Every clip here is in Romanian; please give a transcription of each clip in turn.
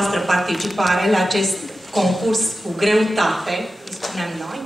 rapida voastră participare la acest concurs cu greutate, îi spunem noi,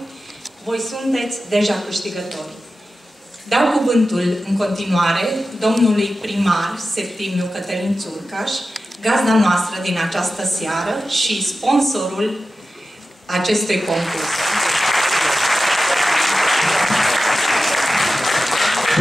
voi sunteți deja câștigători. Dau cuvântul în continuare domnului primar Septimiu Cătălin Țurcaș, gazda noastră din această seară și sponsorul acestui concurs.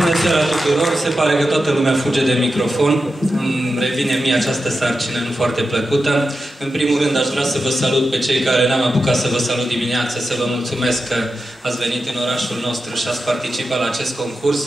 Bună seara tuturor! Se pare că toată lumea fuge de microfon. Îmi revine mie această sarcină nu foarte plăcută. În primul rând aș vrea să vă salut pe cei care n-am apucat să vă salut dimineața, să vă mulțumesc că ați venit în orașul nostru și ați participat la acest concurs.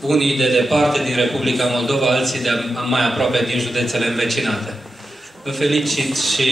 Unii de departe din Republica Moldova, alții de mai aproape din județele învecinate. Vă felicit și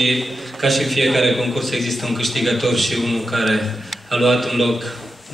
ca și în fiecare concurs există un câștigător și unul care a luat un loc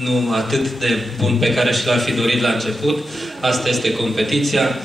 nu atât de bun pe care și l-ar fi dorit la început. Asta este competiția.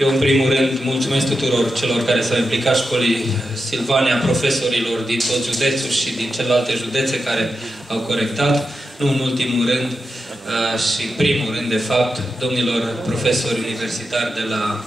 Eu, în primul rând, mulțumesc tuturor celor care s-au implicat școlii Silvania, profesorilor din tot județul și din celelalte județe care au corectat. Nu în ultimul rând, și primul rând, de fapt, domnilor profesori universitari de la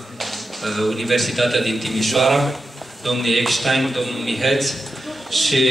Universitatea din Timișoara, domnul Eckstein, domnul Miheț și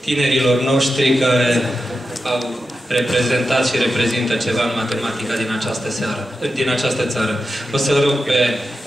tinerilor noștri care au reprezentat și reprezintă ceva în matematica din această seară, din această țară. O să rog pe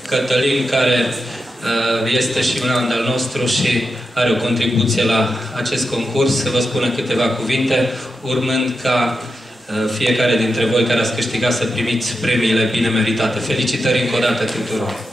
Cătălin, care uh, este și un an al nostru și are o contribuție la acest concurs, să vă spună câteva cuvinte, urmând ca uh, fiecare dintre voi care ați câștigat să primiți premiile bine meritate. Felicitări încă o dată tuturor!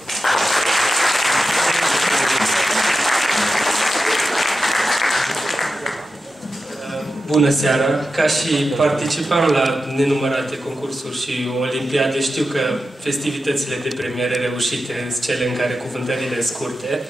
Bună seara! Ca și participant la nenumărate concursuri și olimpiade, știu că festivitățile de premiere reușite sunt cele în care cuvântările scurte,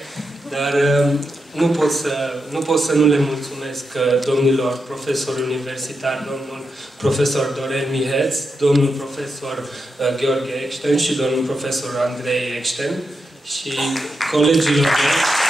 dar uh, nu pot să nu, pot să nu le mulțumesc uh, domnilor profesori universitari, domnul profesor Dorel Miheț, domnul profesor uh, Gheorghe Eckstein și domnul profesor Andrei Eckstein și colegilor mei.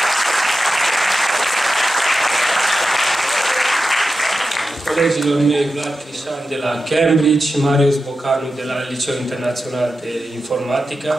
Colegilor mei Vlad Crișan de la Cambridge și Marius Bocanu de la Liceul Internațional de Informatică,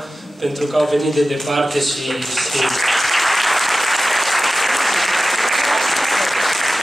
pentru că au venit de departe și, și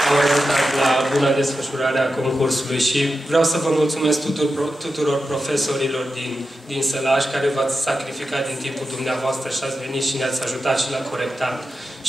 au ajutat la buna desfășurare a concursului și vreau să vă mulțumesc tuturor, tuturor profesorilor din, din Sălaș care v-ați sacrificat din timpul dumneavoastră și ați venit și ne-ați ajutat și la corectat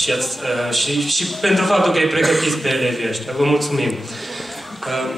și, ați, uh, și, și pentru faptul că îi pregătiți pe elevii ăștia. Vă mulțumim! Am,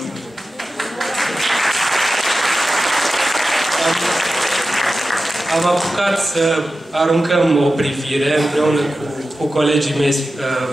am apucat să aruncăm o privire împreună cu, cu colegii mei uh,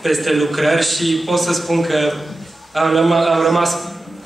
peste lucrări și pot să spun că am, rămas, am rămas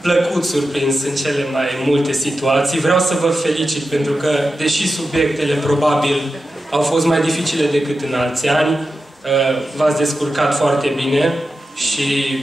plăcut surprins în cele mai multe situații. Vreau să vă felicit pentru că, deși subiectele probabil au fost mai dificile decât în alți ani, uh, v-ați descurcat foarte bine și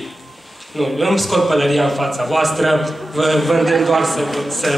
nu, îmi scot pălăria în fața voastră, vă, vă îndemn doar să, să,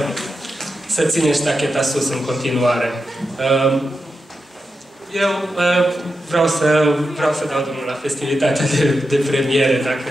să țineți tacheta sus în continuare. Ehm, eu uh, vreau să, vreau să dau drumul la festivitatea de, de premiere, dacă...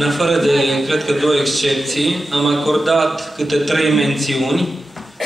În afară de, cred că două excepții, am acordat câte trei mențiuni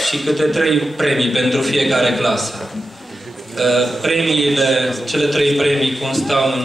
și câte trei premii pentru fiecare clasă. Uh, premiile, cele trei premii constau în,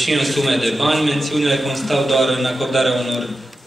și în sume de bani, mențiunile constau doar în acordarea unor,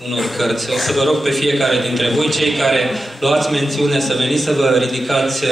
unor cărți. O să vă rog pe fiecare dintre voi, cei care luați mențiune, să veniți să vă ridicați uh,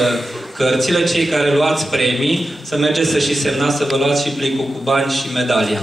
cărțile, cei care luați premii, să mergeți să și semnați, să vă luați și plicul cu bani și medalia.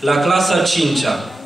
La clasa 5 -a,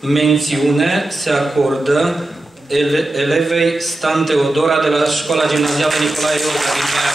mențiune se acordă ele elevei Stan Teodora de la Școala Gimnazială Nicolae Iorga din Baia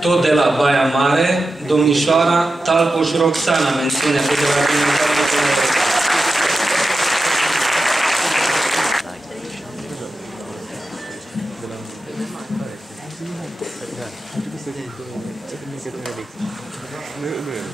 Tot de la Baia Mare, domnișoara Talpoș Roxana, mențiune de la Gimnazială Nicolae Iorga.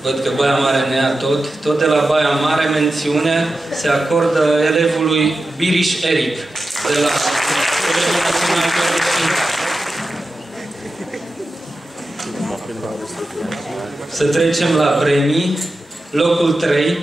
Văd că Baia Mare ne ia tot. Tot de la Baia Mare mențiune se acordă elevului Biriș Eric de la Colegiul Național Să trecem la premii. Locul 3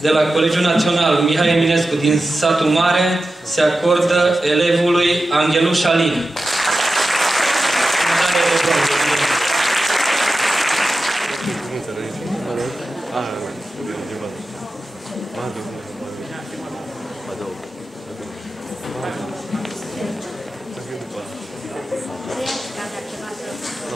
de la Colegiul Național Mihai Eminescu din satul Mare se acordă elevului Angeluș Șalin.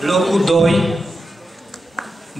Locul 2,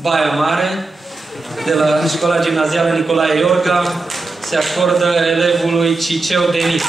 Baia Mare, de la Școala Gimnazială Nicolae Iorga, se acordă elevului Ciceu Denis.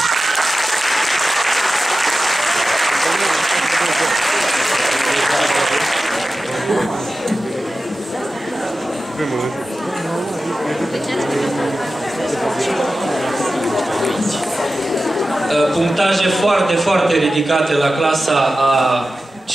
Punctaje foarte, foarte ridicate la clasa a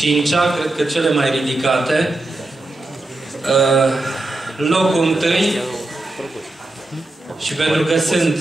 5-a, cred că cele mai ridicate. Uh, locul întâi și pentru că sunt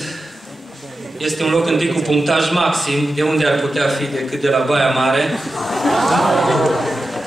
este un loc întâi cu punctaj maxim, de unde ar putea fi decât de la Baia Mare,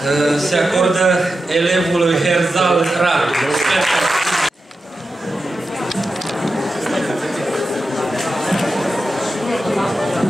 uh, se acordă elevului Herzal Radu.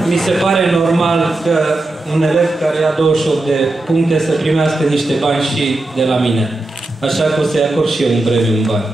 Mi se pare normal că un elev care ia 28 de puncte să primească niște bani și de la mine. Așa că o să-i acord și eu un premiu în bani.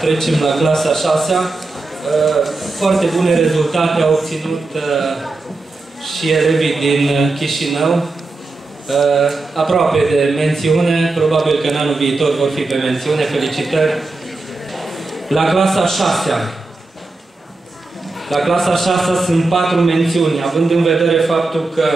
Trecem la clasa 6 -a. Foarte bune rezultate au obținut și elevii din Chișinău. Aproape de mențiune, probabil că în anul viitor vor fi pe mențiune. Felicitări! La clasa 6 -a. La clasa 6 sunt patru mențiuni, având în vedere faptul că,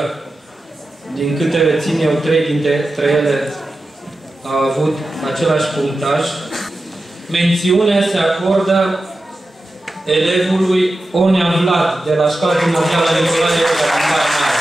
din câte rețin eu, trei dintre ele au avut același punctaj. Mențiune se acordă elevului Onea Vlad, de la Școala Gimnazială Nicolae Ioga, din Baia Mare.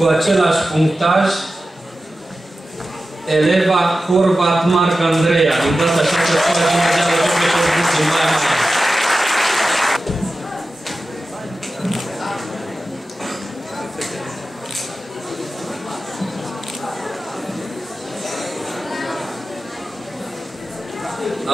Cu același punctaj, eleva Horvat Marc Andreea, din clasa 6 Școala Gimnazială Ioga, din Baia Mare.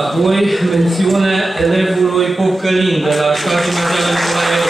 Apoi, mențiune elevului Pocălin, de la Școala Gimnazială Nicolae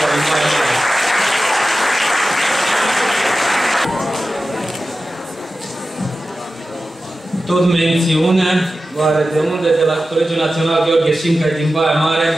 Tot mențiune, oare de unde? De la Colegiul Național Gheorghe Șincă, din Baia Mare,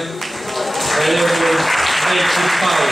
elevul Veci Paul.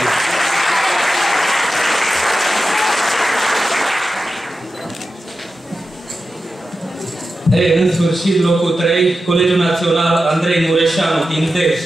Ei, în sfârșit, locul 3, Colegiul Național Andrei Mureșanu din Dej.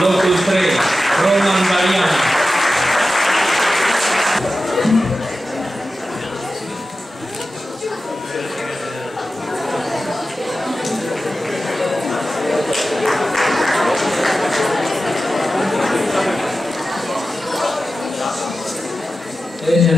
Locul 3, Roman Darian.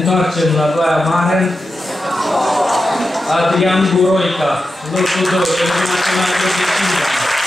Întoarcem la Baia Mare. Adrian Buroica, locul 2, pentru Național de Obiectivă.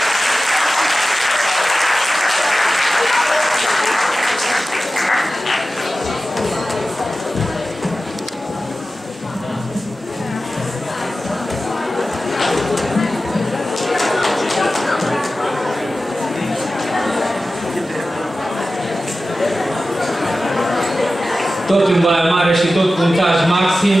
Tot în Baia Mare și tot punctaj maxim.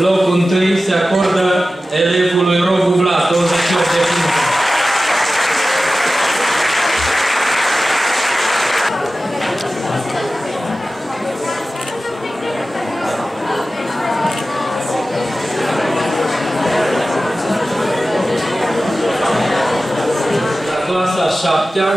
Locul întâi se acordă elevului Robu Vlad, 28 de puncte. La clasa 7 -a,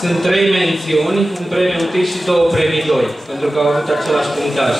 Sunt trei mențiuni, un premiu întâi și două premii doi, pentru că au avut același punctaj.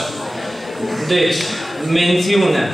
Deci, mențiune.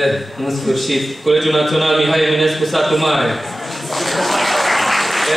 Eh, în sfârșit, Colegiul Național Mihai Eminescu Satu Mare.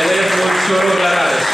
Elevul Ciorul Arareș.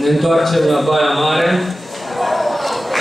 Ne întoarcem la Baia Mare.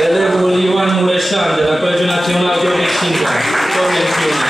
Elevul Ioan Mureșan de la Colegiul Național Gheorghe Cinca. Tot mențiune.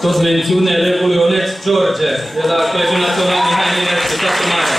Tot mențiune elevul Ioneț George de la Colegiul Național Mihai Eminescu, Satu Mare.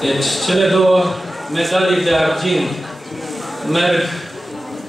Deci, cele două medalii de argint merg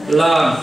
la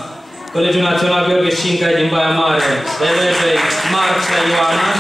Colegiul Național Gheorghe Șincai din Baia Mare, elevei Marcia Ioana,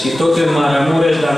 și tot în Maramureș, dar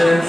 în altă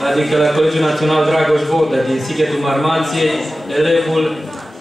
parte, adică la Colegiul Național Dragoș Vodă din Sighetul Marmanției, elevul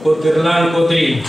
Cotârlan Codrin.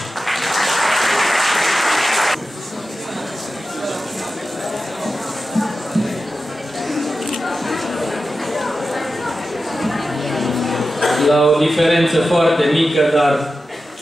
La o diferență foarte mică, dar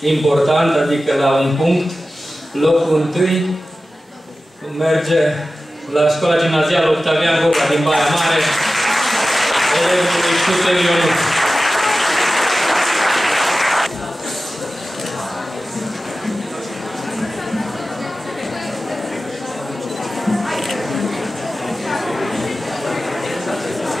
importantă, adică la un punct, locul întâi merge la școala gimnazială Octavian Goga din Baia Mare, elevul lui Șuțel Ionuț.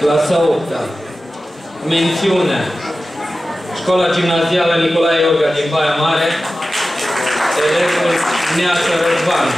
Clasa 8 -a. Mențiune. Școala gimnazială Nicolae Iorga din Baia Mare, elevul Neața Răzvan.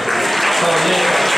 Sau Neața.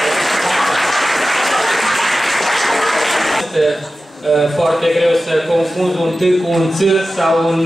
Este uh, foarte greu să confunzi un T cu un Ț sau un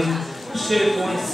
Ș cu un S.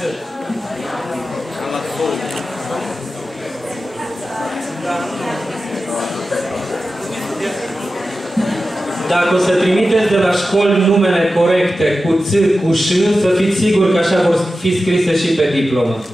Dacă o să trimiteți de la școli numele corecte cu ț, cu ș, să fiți siguri că așa vor fi scrise și pe diplomă.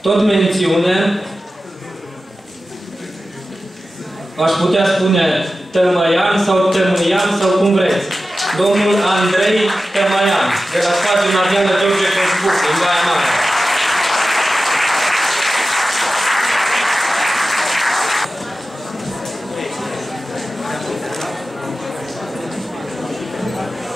Tot mențiune, aș putea spune Tămăian sau Tămâian sau cum vreți. Domnul Andrei Tămăian, de la Spațiul Gimnazială George Consbuc, din Baia Mare.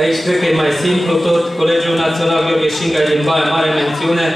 Aici cred că e mai simplu, tot Colegiul Național Gheorghe Șinga din Baia Mare mențiune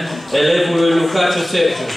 elevului Lucaciu Sergiu.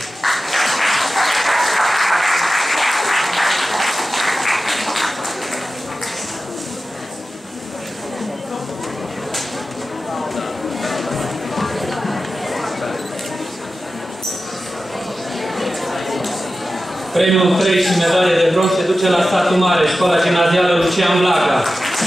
Premiul 3 și medalie de bronz se duce la Satul Mare, Școala Gimnazială Lucian Blaga,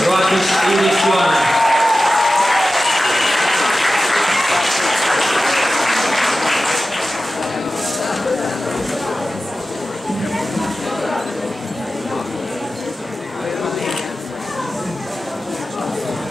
Roatiș Iris Ioana.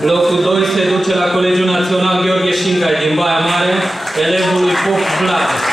Locul 2 se duce la Colegiul Național Gheorghe Șincai din Baia Mare, elevul lui Pop Vlad.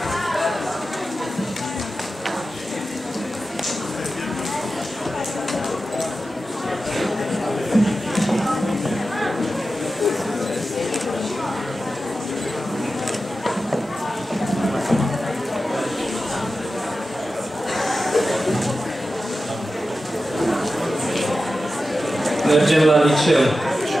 Mergem la liceu.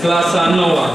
Clasa 9.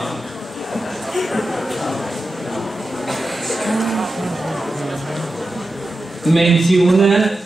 Mențiune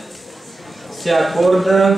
se acordă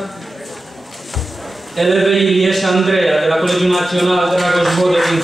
elevei Ilieș Andreea de la Colegiul Național Dragoș Vodă din.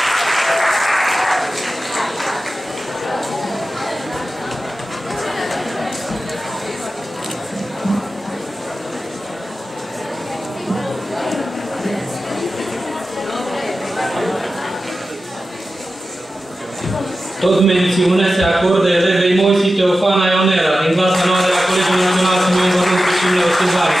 Tot mențiune se acordă elevei Moisi Teofana Ionera din clasa nouă de la Colegiul Național Simeon Bănuțu și Mleu Silvani.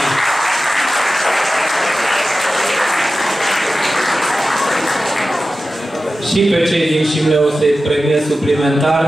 Și pe cei din Șimleu se premiez suplimentar.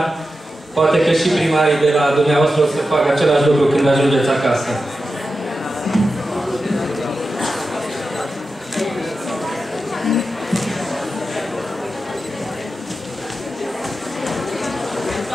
Poate că și primarii de la dumneavoastră o să facă același lucru când ajungeți acasă.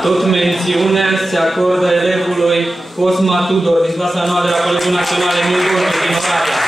Tot mențiunea se acordă elevului Cosma Tudor din clasa nouă de la Colegiul Național Emil Gorghe din Oradea.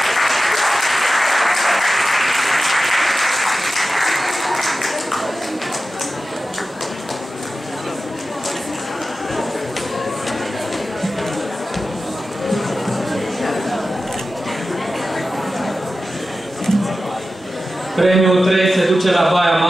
Premiul 3 se duce la Baia Mare,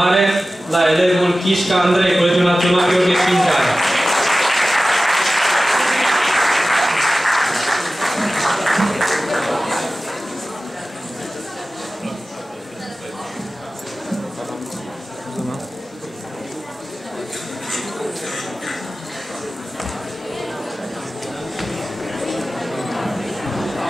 la elevul Chișca Andrei, Colegiul Național Gheorghe Pincar.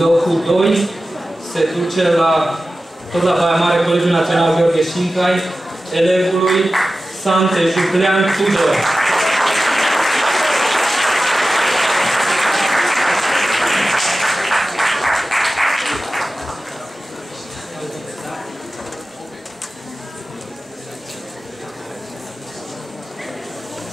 Locul 2 se duce la, tot la Baia Mare, Colegiul Național Gheorghe Șincai, elevului Sante Juplean Tudor.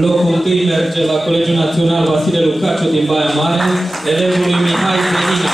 Locul 1 merge la Colegiul Național Vasile Lucaciu din Baia Mare, elevului Mihai Zmenina.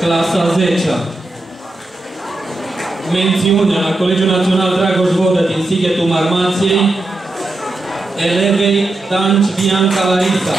Clasa 10 Mențiunea la Colegiul Național Dragoș Vodă din Sighetul Marmației, elevei Danci Bianca Larisa.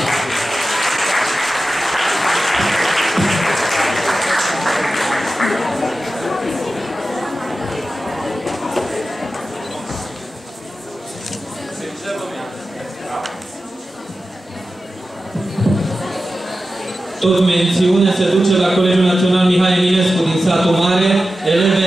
Tot mențiunea se duce la Colegiul Național Mihai Eminescu din satul Mare, eleve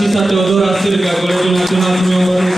Narcisa Teodora Sârga, Colegiul Național Simeon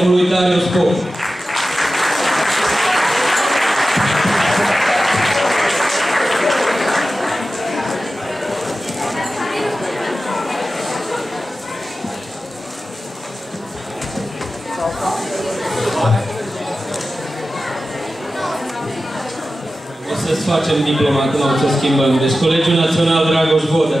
schimbăm. Deci Colegiul Național Dragoș Vodă.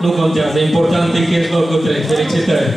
Nu contează, important e că ești locul 3. Felicitări!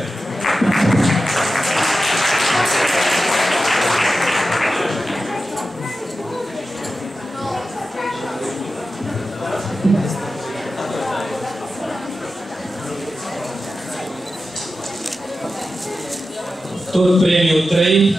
Tot premiul 3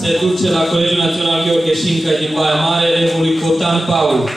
se duce la Colegiul Național Gheorghe Șincă din Baia Mare, elevului Cotan Paul.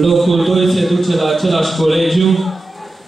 Locul 2 se duce la același colegiu,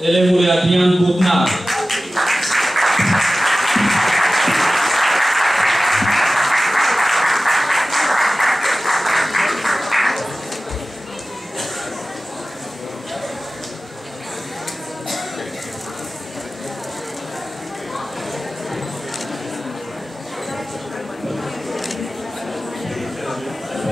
elevului Adrian Butnar.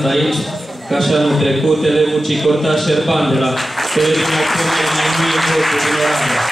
Constant aici, ca și anul trecut, elevul Cicorta Șerban de la Colegiul Național Emilie Bocu din Oradea.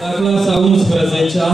La clasa 11 -a,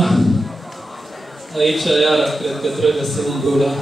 Aici, iară, cred că trebuie să umblu la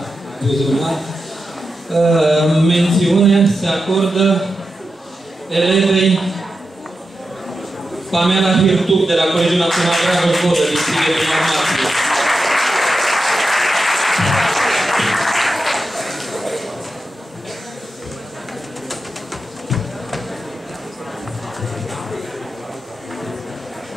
buzunar. Uh, mențiune se acordă elevei Pamela Hirtuc de la Colegiul Național Dragoș Vodă, din Sighe din Armație.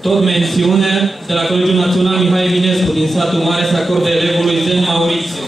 Tot mențiune de la Colegiul Național Mihai Eminescu din satul Mare se acordă elevului Zen Maurițiu.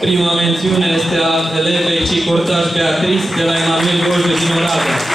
Prima mențiune este a elevei Cicortaș Beatrice de la Emanuel Gorjă din Oradea.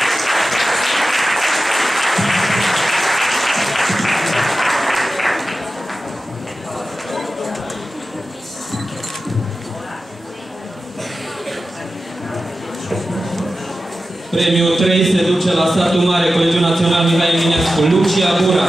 Premiul 3 se duce la satul mare, Colegiul Național Mihai Eminescu, Lucia Bura.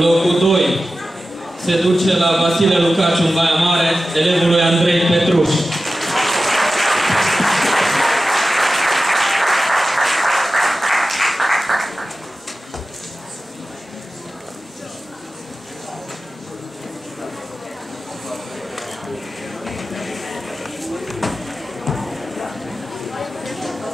Locul 2 se duce la Vasile Lucaciu în Baia Mare, elevul lui Andrei Petruș.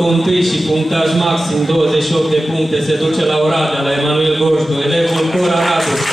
Locul 1 și punctaj maxim 28 de puncte se duce la Oradea, la Emanuel Gojdu, elevul Cora Radu.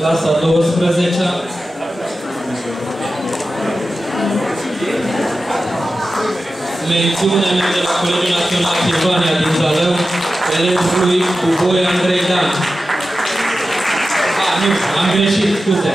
Clasa 12 Mențiunea mea de la Colegiul Național Silvania din Zalău, elevului Buboi Andrei Dan. A, nu, am greșit, scuze.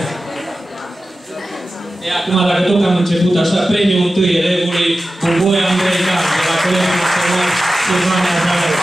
E, acum, dacă tot am început așa, premiul întâi elevului Buboi Andrei Dan de la Colegiul Național Silvania Zalău.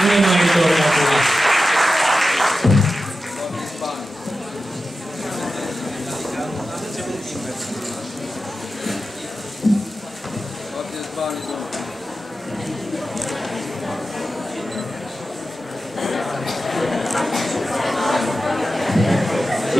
Nu e mai întorc acum.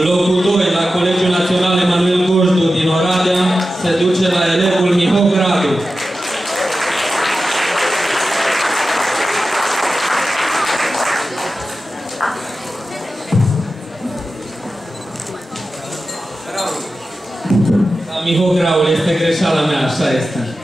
Locul 2 la Colegiul Național Emanuel Gojdu din Oradea se duce la elevul Miho Gradu. La Miho Graul este greșeala mea, așa este.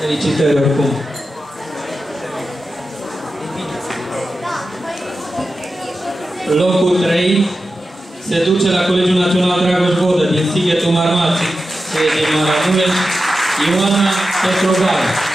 Felicitări oricum. Locul 3 se duce la Colegiul Național Dragoș Vodă din Sighetul Marmații, și din Maramureș, Ioana Petrovaru.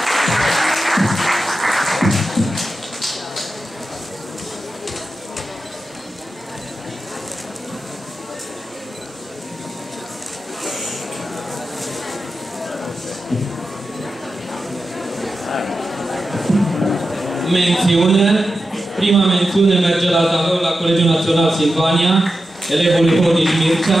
Național Silvania, elevului Hodiș Mircea.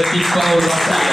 Elevului Vertic Paul Vasile.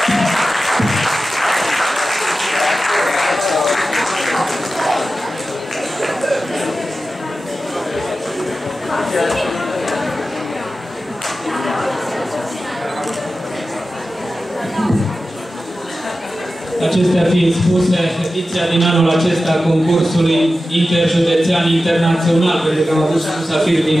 Acestea fiind spuse, ediția din anul acesta a concursului interjudețean internațional, pentru că am avut și musafiri din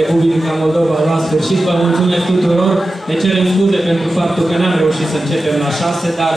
Republica Moldova la sfârșit. Vă mulțumesc tuturor. Ne cerem scuze pentru faptul că n-am reușit să începem la șase, dar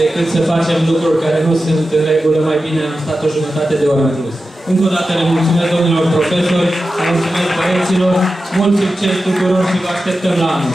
decât să facem lucruri care nu sunt în regulă, mai bine am stat o jumătate de oră în plus. Încă o dată le mulțumesc domnilor profesori, le mulțumesc părinților, mult succes tuturor și vă așteptăm la anul.